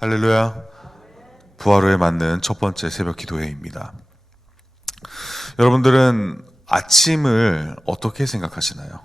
할렐루야. 부활호에 맞는 첫 번째 새벽 기도회입니다. 여러분들은 아침을 어떻게 생각하시나요?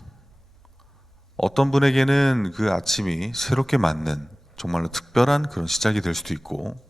어떤 분에게는 그 아침이 새롭게 맞는 정말로 특별한 그런 시작이 될 수도 있고,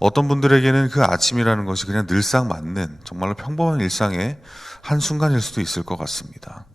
어떤 분들에게는 그 아침이라는 것이 그냥 늘상 맞는 정말로 평범한 일상의 한순간일 수도 있을 것 같습니다.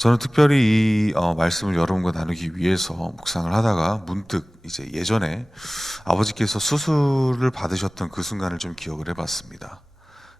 저는 특별히 이 어, 말씀을 여러분과 나누기 위해서 묵상을 하다가 문득 이제 예전에 아버지께서 수술을 받으셨던 그 순간을 좀 기억을 해봤습니다.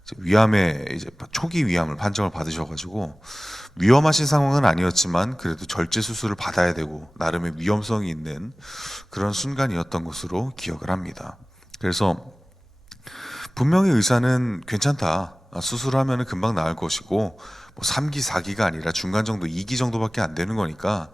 이제 위암에 이제 초기 위암을 판정을 받으셔가지고 위험하신 상황은 아니었지만 그래도 절제 수술을 받아야 되고 나름의 위험성이 있는 그런 순간이었던 것으로 기억을 합니다. 그래서 분명히 의사는 괜찮다. 아, 수술하면 금방 나을 것이고 뭐 3기, 4기가 아니라 중간 정도, 2기 정도밖에 안 되는 거니까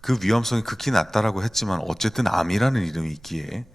그 위험성이 극히 낮다라고 했지만 어쨌든 암이라는 이름이 있기에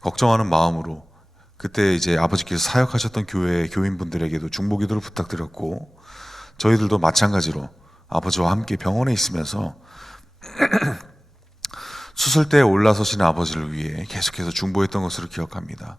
걱정하는 마음으로 그때 이제 아버지께서 사역하셨던 교회 교인분들에게도 중보기도를 부탁드렸고 저희들도 마찬가지로 아버지와 함께 병원에 있으면서 수술대에 올라서신 아버지를 위해 계속해서 중보했던 것으로 기억합니다.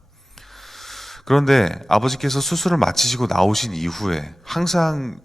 그런데 아버지께서 수술을 마치시고 나오신 이후에 항상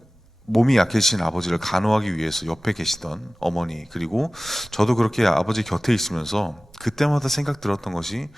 몸이 약해지신 아버지를 간호하기 위해서 옆에 계시던 어머니 그리고 저도 그렇게 아버지 곁에 있으면서 그때마다 생각 들었던 것이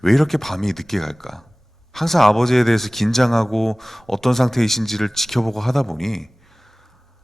왜 이렇게 밤이 늦게 갈까? 항상 아버지에 대해서 긴장하고 어떤 상태이신지를 지켜보고 하다 보니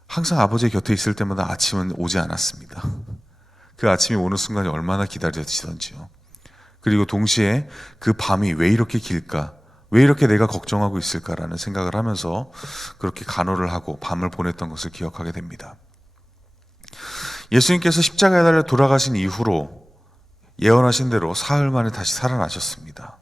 항상 아버지 곁에 있을 때마다 아침은 오지 않았습니다. 그 아침이 오는 순간이 얼마나 기다려지던지요. 그리고 동시에 그 밤이 왜 이렇게 길까? 왜 이렇게 내가 걱정하고 있을까라는 생각을 하면서 그렇게 간호를 하고 밤을 보냈던 것을 기억하게 됩니다. 예수님께서 십자가에 달려 돌아가신 이후로 예언하신 대로 사흘 만에 다시 살아나셨습니다.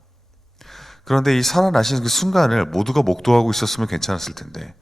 그런데 이 살아나신 그 순간을 모두가 목도하고 있었으면 괜찮았을 텐데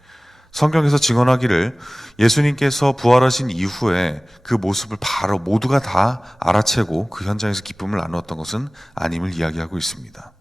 성경에서 증언하기를 예수님께서 부활하신 이후에 그 모습을 바로 모두가 다 알아채고 그 현장에서 기쁨을 나누었던 것은 아님을 이야기하고 있습니다.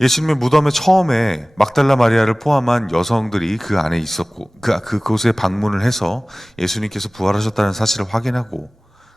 예수님의 무덤에 처음에 막달라 마리아를 포함한 여성들이 그 안에 있었고 그 그곳에 방문을 해서 예수님께서 부활하셨다는 사실을 확인하고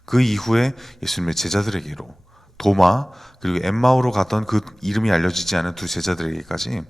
그 이후에 예수님의 제자들에게로 도마 그리고 엠마오로 갔던 그 이름이 알려지지 않은 두 제자들에게까지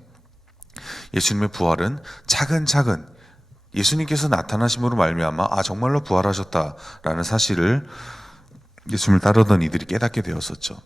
예수님의 부활은 차근차근 예수님께서 나타나심으로 말미암아 아 정말로 부활하셨다라는 사실을 예수님을 따르던 이들이 깨닫게 되었었죠.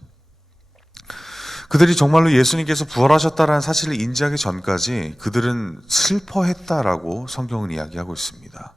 그들이 정말로 예수님께서 부활하셨다라는 사실을 인지하기 전까지 그들은 슬퍼했다라고 성경은 이야기하고 있습니다.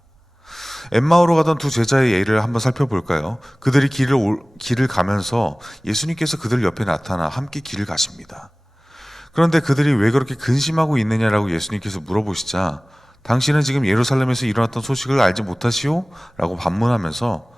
엠마오로 가던 두 제자의 예를 한번 살펴볼까요? 그들이 길을 올- 길을 가면서 예수님께서 그들 옆에 나타나 함께 길을 가십니다. 그런데 그들이 왜 그렇게 근심하고 있느냐라고 예수님께서 물어보시자 당신은 지금 예루살렘에서 일어났던 소식을 알지 못하시오? 라고 반문하면서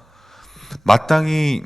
마땅히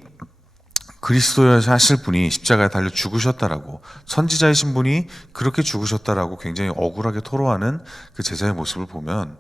그리스도여 하실 분이 십자가에 달려 죽으셨다라고 선지자이신 분이 그렇게 죽으셨다라고 굉장히 억울하게 토로하는 그 제자의 모습을 보면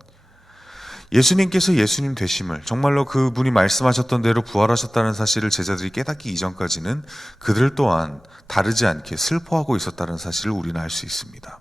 예수님께서 예수님 되심을 정말로 그분이 말씀하셨던 대로 부활하셨다는 사실을 제자들이 깨닫기 이전까지는 그들 또한 다르지 않게 슬퍼하고 있었다는 사실을 우리는 알 수 있습니다.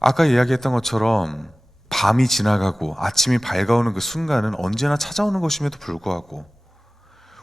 아까 이야기했던 것처럼 밤이 지나가고 아침이 밝아오는 그 순간은 언제나 찾아오는 것임에도 불구하고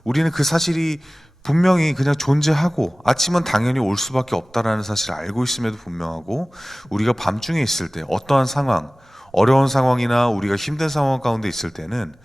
우리는 그 사실이 분명히 그냥 존재하고 아침은 당연히 올 수밖에 없다라는 사실을 알고 있음에도 분명하고 우리가 밤중에 있을 때 어떠한 상황, 어려운 상황이나 우리가 힘든 상황 가운데 있을 때는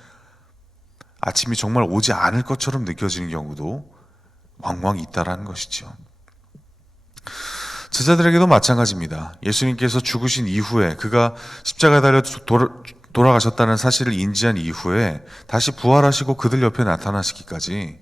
아침이 정말 오지 않을 것처럼 느껴지는 경우도 왕왕 있다라는 것이죠. 제자들에게도 마찬가지입니다. 예수님께서 죽으신 이후에 그가 십자가에 달려 돌아, 돌아가셨다는 사실을 인지한 이후에 다시 부활하시고 그들 옆에 나타나시기까지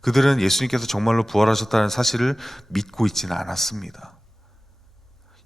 그들은 예수님께서 정말로 부활하셨다는 사실을 믿고 있지는 않았습니다.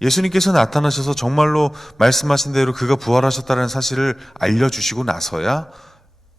예수님께서 나타나셔서 정말로 말씀하신 대로 그가 부활하셨다는 사실을 알려주시고 나서야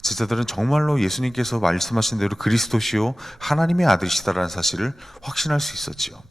제자들은 정말로 예수님께서 말씀하신 대로 그리스도시요 하나님의 아들이시다라는 사실을 확신할 수 있었지요.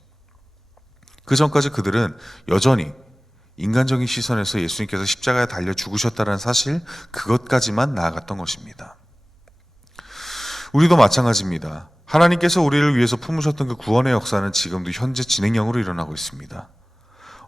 그 전까지 그들은 여전히 인간적인 시선에서 예수님께서 십자가에 달려 죽으셨다는 사실 그것까지만 나아갔던 것입니다. 우리도 마찬가지입니다. 하나님께서 우리를 위해서 품으셨던 그 구원의 역사는 지금도 현재 진행형으로 일어나고 있습니다.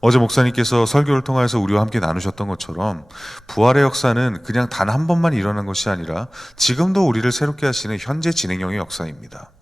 어제 목사님께서 설교를 통해서 우리와 함께 나누셨던 것처럼 부활의 역사는 그냥 단 한 번만 일어난 것이 아니라 지금도 우리를 새롭게 하시는 현재 진행형의 역사입니다.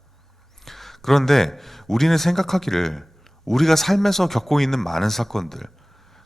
그런데 우리는 생각하기를 우리가 삶에서 겪고 있는 많은 사건들,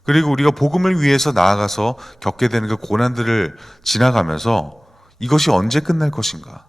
그리고 우리가 복음을 위해서 나아가서 겪게 되는 그 고난들을 지나가면서 이것이 언제 끝날 것인가?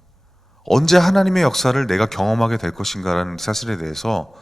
언제 하나님의 역사를 내가 경험하게 될 것인가라는 사실에 대해서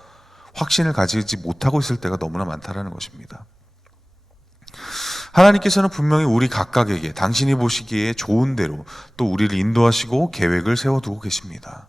확신을 가지지 못하고 있을 때가 너무나 많다라는 것입니다. 하나님께서는 분명히 우리 각각에게 당신이 보시기에 좋은 대로 또 우리를 인도하시고 계획을 세워두고 계십니다.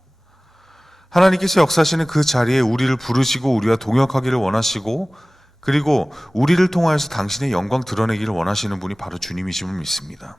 하나님께서 역사하시는 그 자리에 우리를 부르시고 우리와 동역하기를 원하시고 그리고 우리를 통하여서 당신의 영광 드러내기를 원하시는 분이 바로 주님이심을 믿습니다.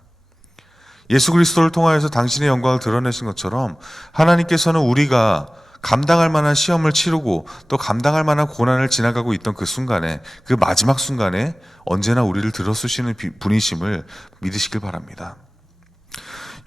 예수 그리스도를 통하여서 당신의 영광을 드러내신 것처럼 하나님께서는 우리가 감당할 만한 시험을 치르고 또 감당할 만한 고난을 지나가고 있던 그 순간에 그 마지막 순간에 언제나 우리를 들어쓰시는 비- 분이심을 믿으시길 바랍니다.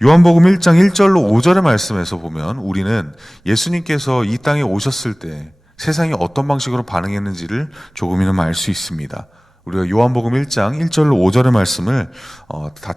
요한복음 1장 1절로 5절의 말씀에서 보면 우리는 예수님께서 이 땅에 오셨을 때 세상이 어떤 방식으로 반응했는지를 조금이나마 알 수 있습니다. 우리가 요한복음 1장 1절로 5절의 말씀을 어, 다,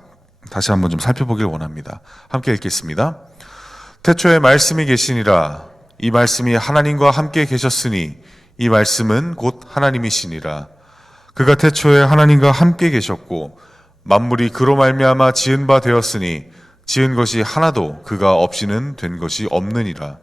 다시 한번 좀 살펴보길 원합니다. 함께 읽겠습니다. 태초에 말씀이 계시니라 이 말씀이 하나님과 함께 계셨으니 이 말씀은 곧 하나님이시니라 그가 태초에 하나님과 함께 계셨고 만물이 그로 말미암아 지은 바 되었으니 지은 것이 하나도 그가 없이는 된 것이 없느니라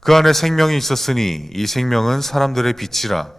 그 안에 생명이 있었으니 이 생명은 사람들의 빛이라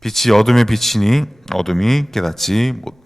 빛이 어둠에 비치니 어둠이 깨닫지 못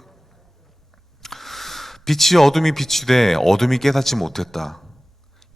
빛이 어둠이 비치되 어둠이 깨닫지 못했다.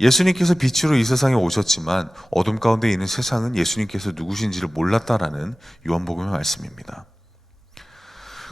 예수님께서 빛으로 이 세상에 오셨지만 어둠 가운데 있는 세상은 예수님께서 누구신지를 몰랐다라는 요한복음의 말씀입니다.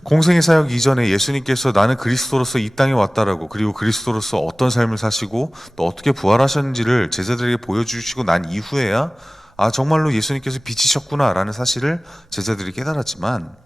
공생의 사역 이전에 예수님께서 나는 그리스도로서 이 땅에 왔다라고 그리고 그리스도로서 어떤 삶을 사시고 또 어떻게 부활하셨는지를 제자들에게 보여주시고 난 이후에야 아 정말로 예수님께서 빛이셨구나라는 사실을 제자들이 깨달았지만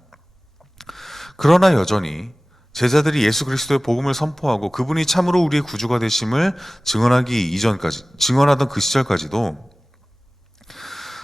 그러나 여전히 제자들이 예수 그리스도의 복음을 선포하고 그분이 참으로 우리의 구주가 되심을 증언하기 이전까지 증언하던 그 시절까지도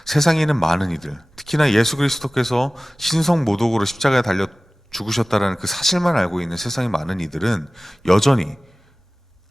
세상에 있는 많은 이들 특히나 예수 그리스도께서 신성 모독으로 십자가에 달려 죽으셨다라는 그 사실만 알고 있는 세상의 많은 이들은 여전히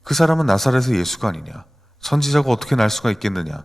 그 사람은 나사렛의 예수가 아니냐 선지자가 어떻게 날 수가 있겠느냐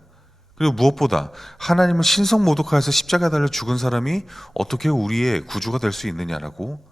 그리고 무엇보다 하나님은 신성 모독하여서 십자가에 달려 죽은 사람이 어떻게 우리의 구주가 될 수 있느냐라고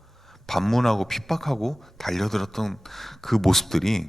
반문하고 핍박하고 달려들었던 그 모습들이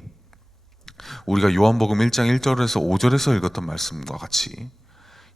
우리가 요한복음 1장 1절에서 5절에서 읽었던 말씀과 같이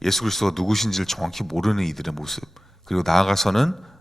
예수 그리스도가 누구신지를 정확히 모르는 이들의 모습 그리고 나아가서는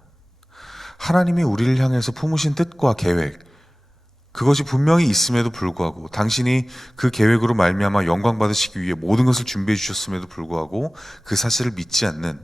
하나님이 우리를 향해서 품으신 뜻과 계획 그것이 분명히 있음에도 불구하고 당신이 그 계획으로 말미암아 영광 받으시기 위해 모든 것을 준비해 주셨음에도 불구하고 그 사실을 믿지 않는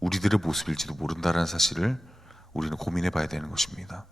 우리들의 모습일지도 모른다는 사실을 우리는 고민해 봐야 되는 것입니다.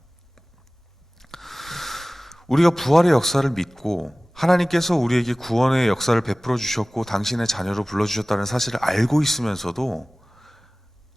우리가 부활의 역사를 믿고 하나님께서 우리에게 구원의 역사를 베풀어 주셨고 당신의 자녀로 불러 주셨다는 사실을 알고 있으면서도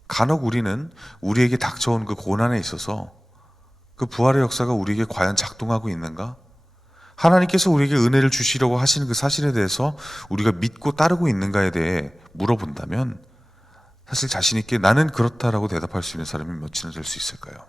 간혹 우리는 우리에게 닥쳐온 그 고난에 있어서 그 부활의 역사가 우리에게 과연 작동하고 있는가? 하나님께서 우리에게 은혜를 주시려고 하시는 그 사실에 대해서 우리가 믿고 따르고 있는가에 대해 물어본다면 사실 자신 있게 나는 그렇다라고 대답할 수 있는 사람이 몇이나 될 수 있을까요?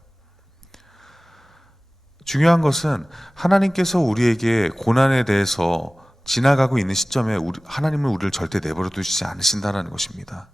중요한 것은 하나님께서 우리에게 고난에 대해서 지나가고 있는 시점에 하나님은 우리를 절대 내버려 두시지 않으신다라는 것입니다.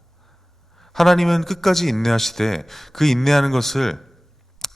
하나님은 끝까지 인내하시되 그 인내하는 것을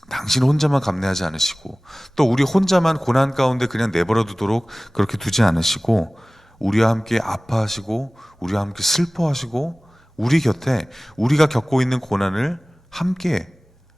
당신 혼자만 감내하지 않으시고 또 우리 혼자만 고난 가운데 그냥 내버려 두도록 그렇게 두지 않으시고 우리와 함께 아파하시고 우리와 함께 슬퍼하시고 우리 곁에 우리가 겪고 있는 고난을 함께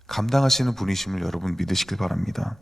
감당하시는 분이심을 여러분 믿으시길 바랍니다.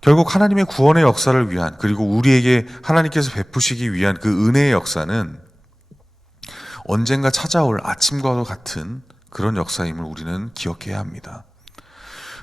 결국 하나님의 구원의 역사를 위한 그리고 우리에게 하나님께서 베푸시기 위한 그 은혜의 역사는 언젠가 찾아올 아침과도 같은 그런 역사임을 우리는 기억해야 합니다.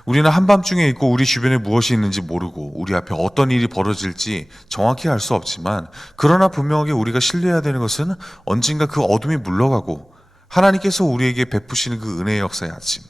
우리는 한밤중에 있고 우리 주변에 무엇이 있는지 모르고 우리 앞에 어떤 일이 벌어질지 정확히 알 수 없지만 그러나 분명하게 우리가 신뢰해야 되는 것은 언젠가 그 어둠이 물러가고 하나님께서 우리에게 베푸시는 그 은혜의 역사의 아침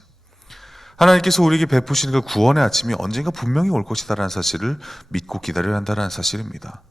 하나님께서 우리에게 베푸시는 그 구원의 아침이 언젠가 분명히 올 것이다라는 사실을 믿고 기다려야 한다는 사실입니다.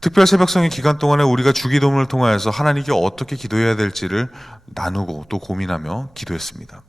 특별 새벽성의 기간 동안에 우리가 주기도문을 통하여서 하나님께 어떻게 기도해야 될지를 나누고 또 고민하며 기도했습니다.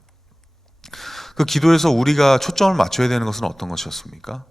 그 기도에서 우리가 초점을 맞춰야 되는 것은 어떤 것이었습니까?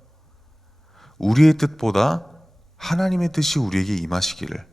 우리의 뜻보다 하나님의 뜻이 우리에게 임하시기를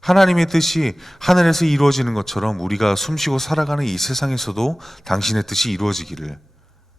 하나님의 뜻이 하늘에서 이루어지는 것처럼 우리가 숨쉬고 살아가는 이 세상에서도 당신의 뜻이 이루어지기를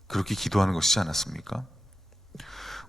그렇게 기도하는 것이지 않았습니까?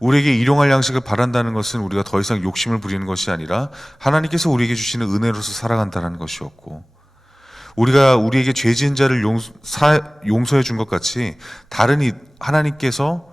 우리에게 일용할 양식을 바란다는 것은 우리가 더 이상 욕심을 부리는 것이 아니라 하나님께서 우리에게 주시는 은혜로서 살아간다는 것이었고 우리가 우리에게 죄 지은 자를 용서, 용서 해 준 것 같이 다른 이, 하나님께서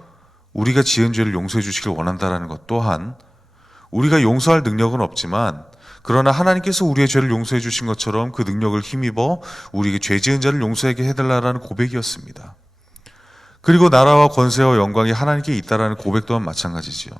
우리가 지은 죄를 용서해 주시길 원한다는 것 또한 우리가 용서할 능력은 없지만 그러나 하나님께서 우리의 죄를 용서해 주신 것처럼 그 능력을 힘입어 우리에게 죄 지은 자를 용서하게 해달라는 고백이었습니다. 그리고 나라와 권세와 영광이 하나님께 있다라는 고백 또한 마찬가지지요.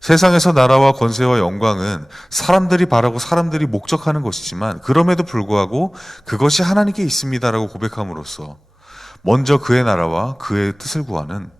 세상에서 나라와 권세와 영광은 사람들이 바라고 사람들이 목적하는 것이지만 그럼에도 불구하고 그것이 하나님께 있습니다라고 고백함으로써 먼저 그의 나라와 그의 뜻을 구하는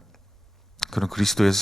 그런 그리스도의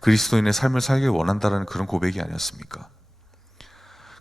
그리스도인의 삶을 살길 원한다라는 그런 고백이 아니었습니까?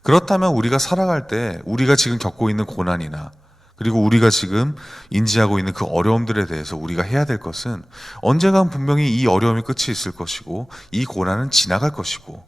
그렇다면 우리가 살아갈 때 우리가 지금 겪고 있는 고난이나 그리고 우리가 지금 인지하고 있는 그 어려움들에 대해서 우리가 해야 될 것은 언젠간 분명히 이 어려움이 끝이 있을 것이고 이 고난은 지나갈 것이고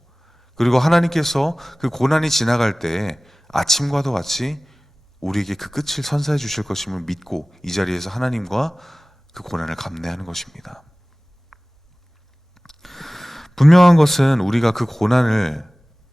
그리고 하나님께서 그 고난이 지나갈 때 아침과도 같이 우리에게 그 끝을 선사해 주실 것임을 믿고 이 자리에서 하나님과 그 고난을 감내하는 것입니다. 분명한 것은 우리가 그 고난을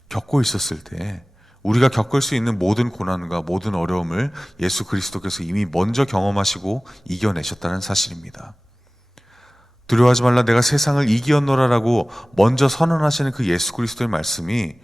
겪고 있었을 때 우리가 겪을 수 있는 모든 고난과 모든 어려움을 예수 그리스도께서 이미 먼저 경험하시고 이겨내셨다는 사실입니다. 두려워하지 말라 내가 세상을 이기었노라라고 먼저 선언하시는 그 예수 그리스도의 말씀이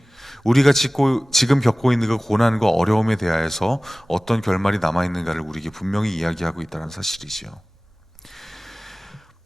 우리가 짓고, 지금 겪고 있는 그 고난과 어려움에 대하여서 어떤 결말이 남아있는가를 우리에게 분명히 이야기하고 있다는 사실이지요.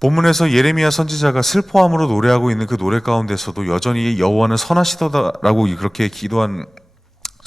본문에서 예레미야 선지자가 슬퍼함으로 노래하고 있는 그 노래 가운데서도 여전히 여호와는 선하시도다라고 그렇게 기도한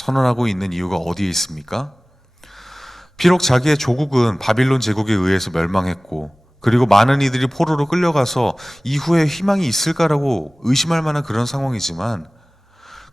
선언하고 있는 이유가 어디에 있습니까? 비록 자기의 조국은 바빌론 제국에 의해서 멸망했고 그리고 많은 이들이 포로로 끌려가서 이후에 희망이 있을까라고 의심할 만한 그런 상황이지만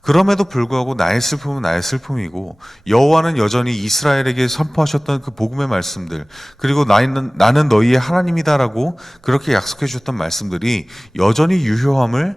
그럼에도 불구하고 나의 슬픔은 나의 슬픔이고 여호와는 여전히 이스라엘에게 선포하셨던 그 복음의 말씀들 그리고 나는 나는 너희의 하나님이다라고 그렇게 약속해 주셨던 말씀들이 여전히 유효함을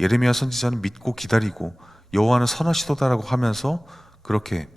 예레미야 선지자는 믿고 기다리고 여호와는 선하시도다라고 하면서 그렇게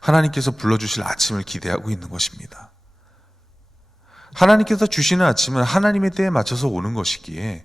하나님께서 불러주실 아침을 기대하고 있는 것입니다. 하나님께서 주시는 아침은 하나님의 때에 맞춰서 오는 것이기에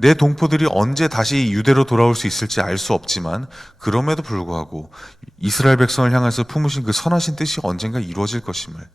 내 동포들이 언제 다시 유대로 돌아올 수 있을지 알 수 없지만 그럼에도 불구하고 이스라엘 백성을 향해서 품으신 그 선하신 뜻이 언젠가 이루어질 것임을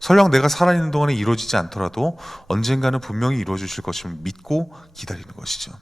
설령 내가 살아있는 동안에 이루어지지 않더라도 언젠가는 분명히 이루어지실 것임을 믿고 기다리는 것이죠.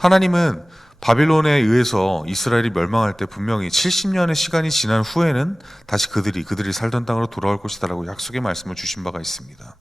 하나님은 바빌론에 의해서 이스라엘이 멸망할 때 분명히 70년의 시간이 지난 후에는 다시 그들이 그들이 살던 땅으로 돌아올 것이다라고 약속의 말씀을 주신 바가 있습니다.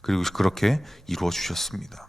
그리고 그렇게 이루어 주셨습니다.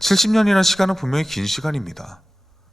70년이라는 시간은 분명히 긴 시간입니다.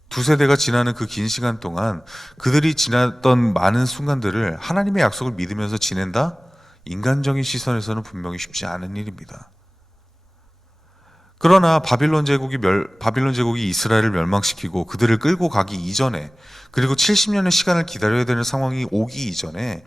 두 세대가 지나는 그 긴 시간 동안 그들이 지났던 많은 순간들을 하나님의 약속을 믿으면서 지낸다? 인간적인 시선에서는 분명히 쉽지 않은 일입니다. 그러나 바빌론 제국이 멸, 바빌론 제국이 이스라엘을 멸망시키고 그들을 끌고 가기 이전에 그리고 70년의 시간을 기다려야 되는 상황이 오기 이전에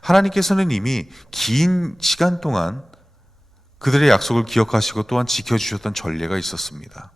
하나님께서는 이미 긴 시간 동안 그들의 약속을 기억하시고 또한 지켜주셨던 전례가 있었습니다.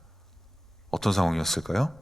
어떤 상황이었을까요?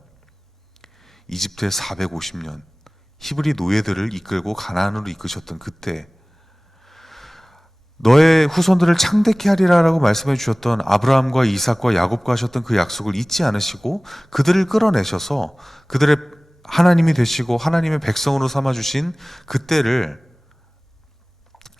이집트의 450년 히브리 노예들을 이끌고 가나안으로 이끄셨던 그때 너의 후손들을 창대케 하리라라고 말씀해 주셨던 아브라함과 이삭과 야곱과 하셨던 그 약속을 잊지 않으시고 그들을 끌어내셔서 그들의 하나님이 되시고 하나님의 백성으로 삼아 주신 그때를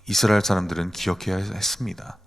이스라엘 사람들은 기억해야 했습니다.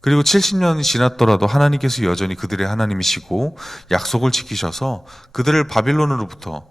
그리고 70년이 지났더라도 하나님께서 여전히 그들의 하나님이시고 약속을 지키셔서 그들을 바빌론으로부터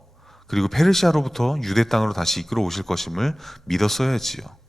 그리고 페르시아로부터 유대 땅으로 다시 이끌어 오실 것임을 믿었어야지요.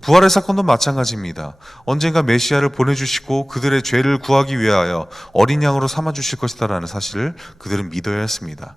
부활의 사건도 마찬가지입니다. 언젠가 메시아를 보내주시고 그들의 죄를 구하기 위하여 어린 양으로 삼아주실 것이다라는 사실을 그들은 믿어야 했습니다.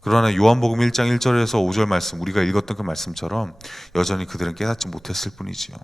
그러나 요한복음 1장 1절에서 5절 말씀, 우리가 읽었던 그 말씀처럼 여전히 그들은 깨닫지 못했을 뿐이지요.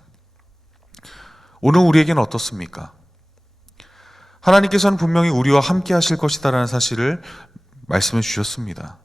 오늘 우리에게는 어떻습니까? 하나님께서는 분명히 우리와 함께 하실 것이다라는 사실을 말씀해 주셨습니다.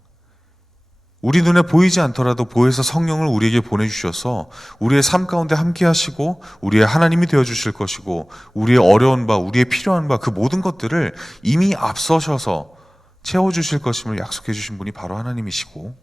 우리 눈에 보이지 않더라도 보여서 성령을 우리에게 보내주셔서 우리의 삶 가운데 함께 하시고 우리의 하나님이 되어 주실 것이고 우리의 어려운 바, 우리의 필요한 바 그 모든 것들을 이미 앞서셔서 채워주실 것임을 약속해 주신 분이 바로 하나님이시고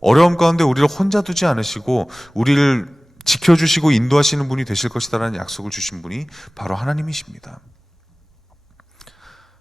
어려움 가운데 우리를 혼자 두지 않으시고 우리를 지켜주시고 인도하시는 분이 되실 것이다라는 약속을 주신 분이 바로 하나님이십니다.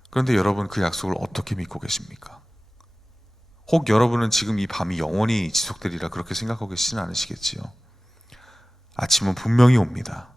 그런데 여러분 그 약속을 어떻게 믿고 계십니까? 혹 여러분은 지금 이 밤이 영원히 지속되리라 그렇게 생각하고 계시지는 않으시겠지요. 아침은 분명히 옵니다.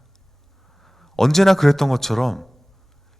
언제나 그랬던 것처럼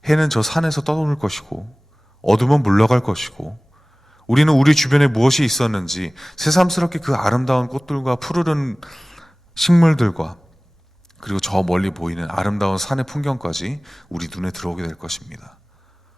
해는 저 산에서 떠도는 것이고 어둠은 물러갈 것이고 우리는 우리 주변에 무엇이 있었는지 새삼스럽게 그 아름다운 꽃들과 푸르른 식물들과 그리고 저 멀리 보이는 아름다운 산의 풍경까지 우리 눈에 들어오게 될 것입니다.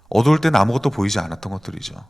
어두울 땐 아무것도 보이지 않았던 것들이죠.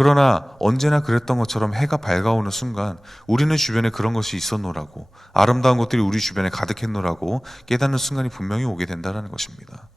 그러나 언제나 그랬던 것처럼 해가 밝아오는 순간 우리는 주변에 그런 것이 있었노라고 아름다운 것들이 우리 주변에 가득했노라고 깨닫는 순간이 분명히 오게 된다는 것입니다.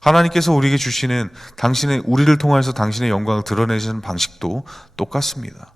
하나님께서 우리에게 주시는 당신의 우리를 통하여서 당신의 영광을 드러내시는 방식도 똑같습니다.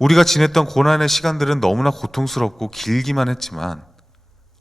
우리가 지냈던 고난의 시간들은 너무나 고통스럽고 길기만 했지만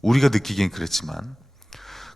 우리가 느끼기엔 그랬지만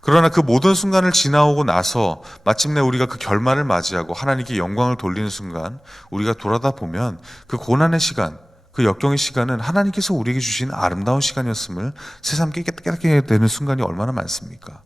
그러나 그 모든 순간을 지나오고 나서 마침내 우리가 그 결말을 맞이하고 하나님께 영광을 돌리는 순간 우리가 돌아다 보면 그 고난의 시간, 그 역경의 시간은 하나님께서 우리에게 주신 아름다운 시간이었음을 새삼 깨닫게 되는 순간이 얼마나 많습니까?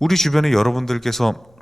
우리 주변에 여러분들께서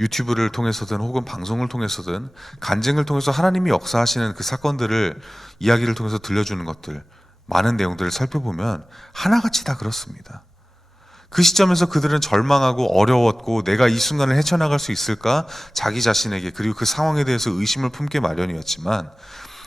유튜브를 통해서든 혹은 방송을 통해서든 간증을 통해서 하나님이 역사하시는 그 사건들을 이야기를 통해서 들려주는 것들 많은 내용들을 살펴보면 하나같이 다 그렇습니다. 그 시점에서 그들은 절망하고 어려웠고 내가 이 순간을 헤쳐나갈 수 있을까 자기 자신에게 그리고 그 상황에 대해서 의심을 품게 마련이었지만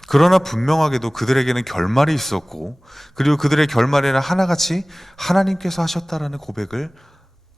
그러나 분명하게도 그들에게는 결말이 있었고 그리고 그들의 결말에는 하나같이 하나님께서 하셨다라는 고백을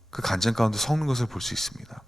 그 간증 가운데 섞는 것을 볼 수 있습니다.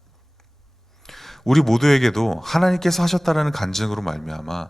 우리 모두에게도 하나님께서 하셨다라는 간증으로 말미암아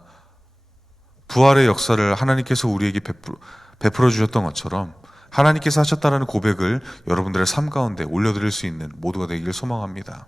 부활의 역사를 하나님께서 우리에게 베풀어, 베풀어 주셨던 것처럼 하나님께서 하셨다라는 고백을 여러분들의 삶 가운데 올려드릴 수 있는 모두가 되기를 소망합니다.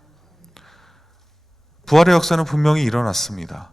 부활의 역사는 분명히 일어났습니다.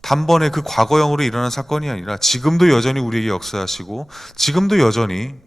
단번에 그 과거형으로 일어난 사건이 아니라 지금도 여전히 우리에게 역사하시고 지금도 여전히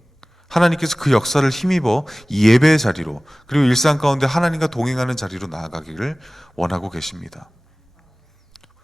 하나님께서 그 역사를 힘입어 이 예배의 자리로 그리고 일상 가운데 하나님과 동행하는 자리로 나아가기를 원하고 계십니다.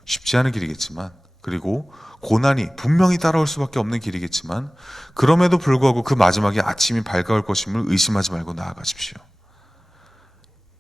쉽지 않은 길이겠지만 그리고 고난이 분명히 따라올 수밖에 없는 길이겠지만 그럼에도 불구하고 그 마지막에 아침이 밝아올 것임을 의심하지 말고 나아가십시오.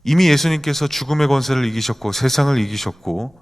이미 예수님께서 죽음의 권세를 이기셨고 세상을 이기셨고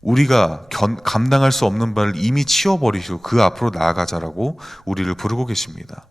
우리가 견, 감당할 수 없는 바를 이미 치워버리시고 그 앞으로 나아가자라고 우리를 부르고 계십니다.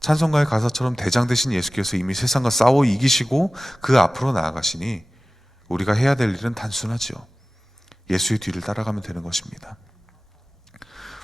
찬송가의 가사처럼 대장 되신 예수께서 이미 세상과 싸워 이기시고 그 앞으로 나아가시니 우리가 해야 될 일은 단순하죠. 예수의 뒤를 따라가면 되는 것입니다.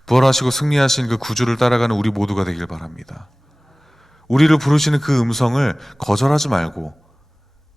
부활하시고 승리하신 그 구주를 따라가는 우리 모두가 되길 바랍니다. 우리를 부르시는 그 음성을 거절하지 말고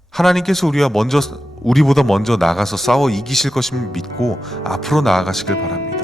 하나님께서 우리와 먼저 우리보다 먼저 나가서 싸워 이기실 것임을 믿고 앞으로 나아가시길 바랍니다.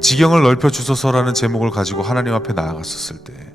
지경을 넓혀 주소서라는 제목을 가지고 하나님 앞에 나아갔었을 때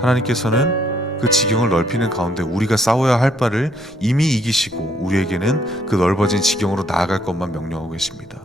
하나님께서는 그 지경을 넓히는 가운데 우리가 싸워야 할 바를 이미 이기시고 우리에게는 그 넓어진 지경으로 나아갈 것만 명령하고 계십니다.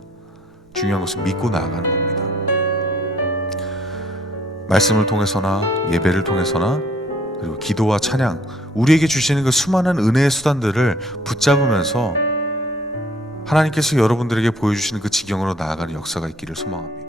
중요한 것은 믿고 나아가는 겁니다. 말씀을 통해서나 예배를 통해서나 그리고 기도와 찬양, 우리에게 주시는 그 수많은 은혜의 수단들을 붙잡으면서 하나님께서 여러분들에게 보여주시는 그 지경으로 나아가는 역사가 있기를 소망합니다.